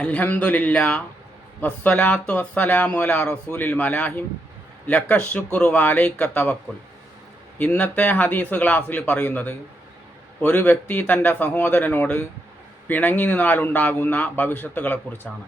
അൽഹംദുലില്ല വസ്സലാത്തു വസ്സലാമു അലാ റസൂലിൽ മലാഹിം ലക്കശുക്കുറു വാലൈക്ക തവക്കുൽ. ഇന്നത്തെ ഹദീസ് ക്ലാസ്സിൽ പറയുന്നത് ഒരു വ്യക്തി തന്റെ സഹോദരനോട് പിണങ്ങി നിന്നാലുണ്ടാകുന്ന ഭവിഷ്യത്തുകളെക്കുറിച്ചാണ്.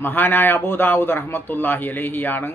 മഹാനായ അബൂദാവൂദ് റഹ്മത്തുല്ലാഹി അലഹിയാണ്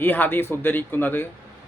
ഈ ഹദീസ് ഉദ്ധരിക്കുന്നത്.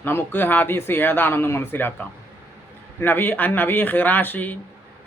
നമുക്ക് ഹദീസ് ഏതാണെന്ന് മനസ്സിലാക്കാം. നബി അൻ നബി ഹിറാഷി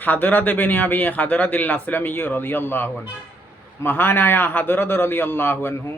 ഹദ്റദ് ബിൻ അബി ഹദറദിൽ അസ്ലമി റളിയല്ലാഹു അൻഹു. മഹാനായ ഹദറദ് അള്ളാഹു അൻഹു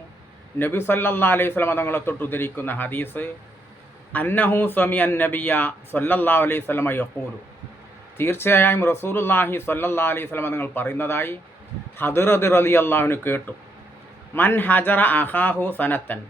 നബി സല്ലാ അലൈഹി സ്വലമ തങ്ങളെ തൊട്ട് ഉദ്ധരിക്കുന്ന ഹദീസ് അന്നഹു സ്വമി അൻ നബിയ സൊല്ലാ അലൈഹി സ്വലമ യഖൂലു. തീർച്ചയായും റസൂലുല്ലാഹി സൊല്ലാ അലൈഹി സ്വലമ തങ്ങൾ പറയുന്നതായി ഹദറദ് അള്ളാഹുവിന് കേട്ടു. മൻ ഹജറ അഹാഹു സനത്തൻ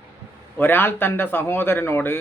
ഒരാൾ തന്റെ സഹോദരനോട്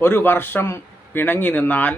ഒരു വർഷം പിണങ്ങി നിന്നാൽ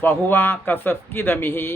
ഫഹുവ കസഫ്കി ദമിഹി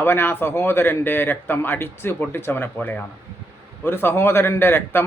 അവൻ ആ സഹോദരന്റെ രക്തം അടിച്ച് പൊട്ടിച്ചവനെ പോലെയാണ്. ഒരു സഹോദരന്റെ രക്തം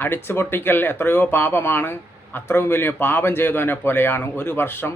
അടിച്ചു പൊട്ടിക്കൽ എത്രയോ പാപമാണ് അത്രയും വലിയ പാപം ചെയ്തവനെ പോലെയാണ് ഒരു വർഷം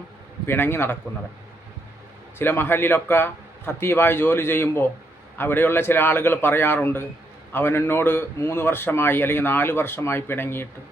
പിണങ്ങി നടക്കുന്നത്. ചില മഹലിലൊക്കെ ഹത്തീവായി ജോലി ചെയ്യുമ്പോൾ അവിടെയുള്ള ചില ആളുകൾ പറയാറുണ്ട് അവൻ എന്നോട് മൂന്ന് വർഷമായി അല്ലെങ്കിൽ നാല് വർഷമായി പിണങ്ങിയിട്ട്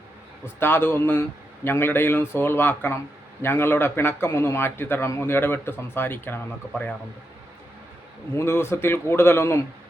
ഉസ്താദ് ഒന്ന് ഞങ്ങളുടെ ഇടയിലും സോൾവ് ആക്കണം ഞങ്ങളുടെ പിണക്കം ഒന്ന് മാറ്റിത്തരണം ഒന്ന് ഇടപെട്ട് സംസാരിക്കണം എന്നൊക്കെ പറയാറുണ്ട്. മൂന്ന് ദിവസത്തിൽ കൂടുതലൊന്നും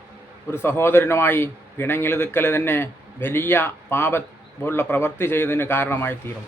ഒരു സഹോദരനുമായി പിണങ്ങിലുതുക്കൽ തന്നെ വലിയ പാപ പോലുള്ള പ്രവൃത്തി ചെയ്തതിന് കാരണമായി തീരും.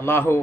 അള്ളാഹു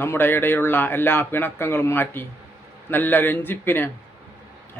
നമ്മുടെ ഇടയിലുള്ള എല്ലാ പിണക്കങ്ങളും മാറ്റി നല്ല രഞ്ജിപ്പിന്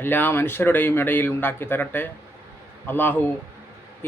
എല്ലാ മനുഷ്യരുടെയും ഇടയിൽ ഉണ്ടാക്കി തരട്ടെ. അള്ളാഹു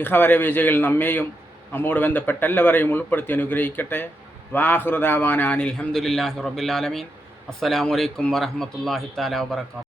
ഇഹവര വിജയിൽ നമ്മെയും നമ്മോട് ബന്ധപ്പെട്ട എല്ലാവരെയും ഉൾപ്പെടുത്തി അനുഗ്രഹിക്കട്ടെ. വാഹൃദാവാനാൻ അലഹമുല്ലാഹി റബിലാലമീൻ അസ്സലാമലൈക്കും വറഹമത്തല്ലാഹി താല വാത്തു